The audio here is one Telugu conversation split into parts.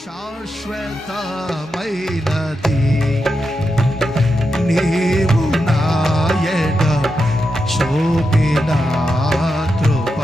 శాశ్వతమైనది. నీవు నాయన చూపిన కృప.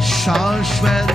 శాశ్వతమైనది.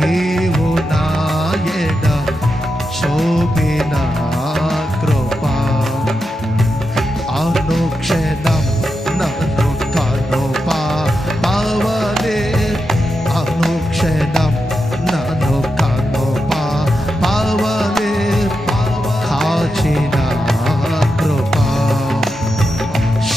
నీవు నాయన చూపిన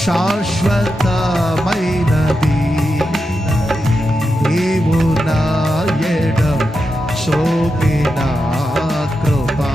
శాశ్వతమైనది. నీవు నా ఎడ శోభిన కృపా.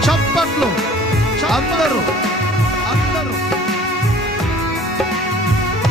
చప్పట్లు. అందరూ అందరూ.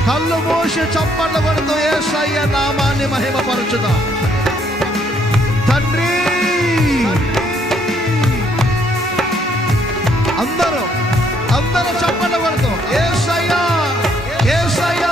కళ్ళు మూసి చప్పట్లు కొడుతూ ఏసయ్య నామాన్ని మహిమపరచుదా. తండ్రి! అందరూ అందరూ చప్పట్లు కొడుతూ ఏసయ్య ఏసయ్య.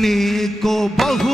నీకు బహు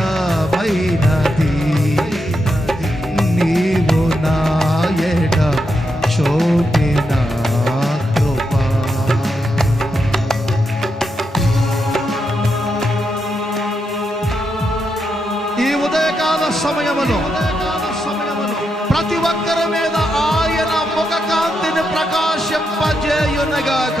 ప్రకాశింపజేయునగాక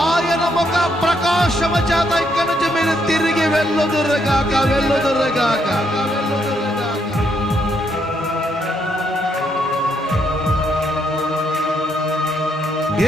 ఆయన ముఖ ప్రకాశము చేత ఇక్కడి నుంచి మీరు తిరిగి వెళ్ళుదురుగాక వెళ్ళుదురుగాక.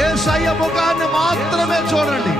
ఏసయ్య ముఖాన్ని మాత్రమే చూడండి.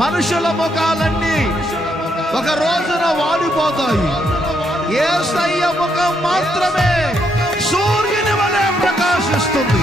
మనుషుల ముఖాలన్నీ ఒక రోజున వాడిపోతాయి. ఏసయ్య ముఖం మాత్రమే సూర్యుని వలె ప్రకాశిస్తుంది.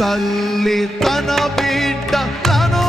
తల్లి తన బిడ్డ తను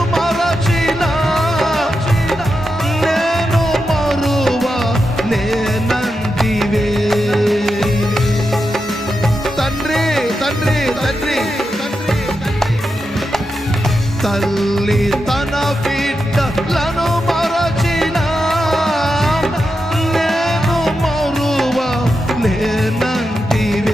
తన బిడ్డలను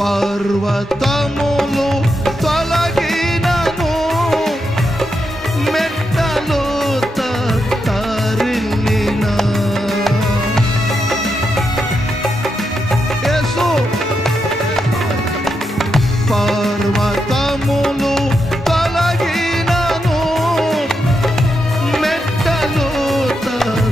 పర్వతములు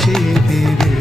చేదివే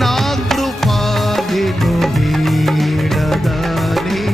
నా కృపాదిను వీడదాని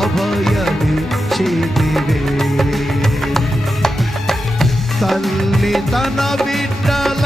అభయమి తన బిడ్డల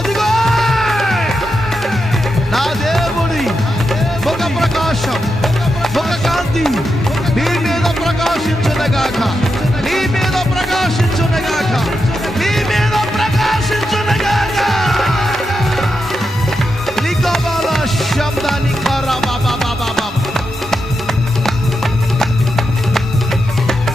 Adigo!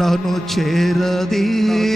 నన్ను చేరదీసిన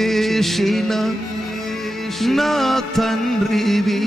నా తండ్రివి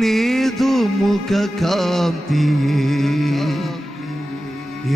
నీదు ముఖ కాంతి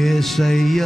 ఏసయ్య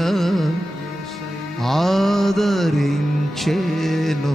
ఆదరించేను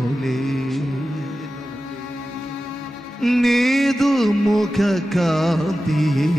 నీదు ముఖ కాంతియే.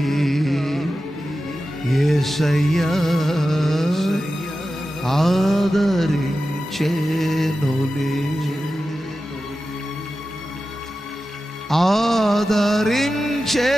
ఏసయ్యా ఆదరించేనులే ఆదరించే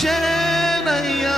ఆదరించేనయ్యా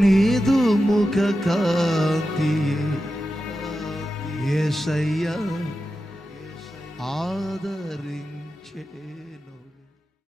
నీదు ముఖ కాంతి ఏసయ్యా ఆదరించే